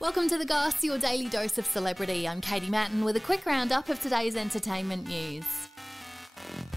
Welcome to The Goss, your daily dose of celebrity. I'm Katie Mattin with a quick roundup of today's entertainment news.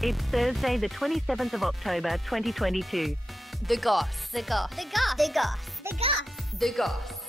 It's Thursday, the 27th of October, 2022. The Goss. The goss. The goss. The goss. The goss. The Goss.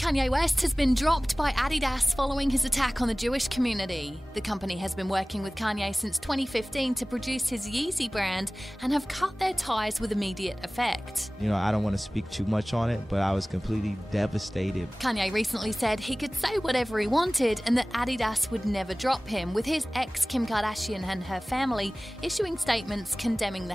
Kanye West has been dropped by Adidas following his attack on the Jewish community. The company has been working with Kanye since 2015 to produce his Yeezy brand and have cut their ties with immediate effect. You know, I don't want to speak too much on it, but I was completely devastated. Kanye recently said he could say whatever he wanted and that Adidas would never drop him, with his ex Kim Kardashian and her family issuing statements condemning the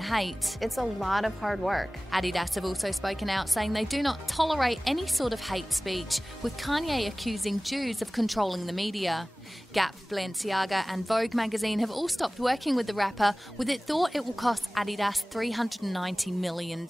hate. It's a lot of hard work. Adidas have also spoken out saying they do not tolerate any sort of hate speech, with Kanye accusing Jews of controlling the media. Gap, Balenciaga, and Vogue magazine have all stopped working with the rapper, with it thought it will cost Adidas $390 million.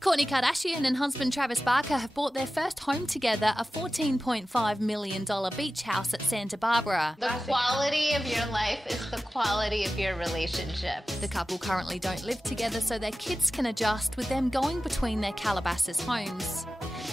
Kourtney Kardashian and husband Travis Barker have bought their first home together, a $14.5 million beach house at Santa Barbara. The quality of your life is the quality of your relationship. The couple currently don't live together, so their kids can adjust with them going between their Calabasas homes.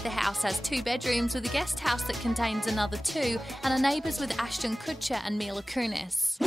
The house has two bedrooms with a guest house that contains another two, and are neighbours with Ashton Kutcher and Mila Kunis.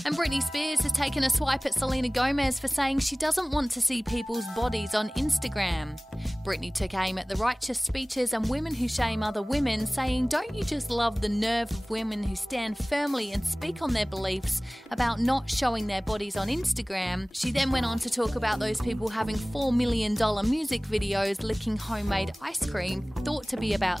And Britney Spears has taken a swipe at Selena Gomez for saying she doesn't want to see people's bodies on Instagram. Britney took aim at the righteous speeches and women who shame other women, saying, Don't you just love the nerve of women who stand firmly and speak on their beliefs about not showing their bodies on Instagram? She then went on to talk about those people having $4 million music videos licking homemade ice cream, thought to be about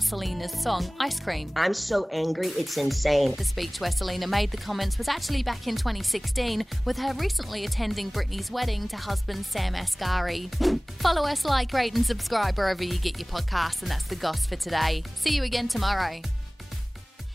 Selena's song Ice Cream. I'm so angry, it's insane. The speech where Selena made the comments was actually back in 2016, with her recently attending Britney's wedding to husband Sam Asghari. Follow us, like, rate, and subscribe wherever you get your podcasts, and that's the goss for today. See you again tomorrow.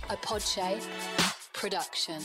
A Podshape production.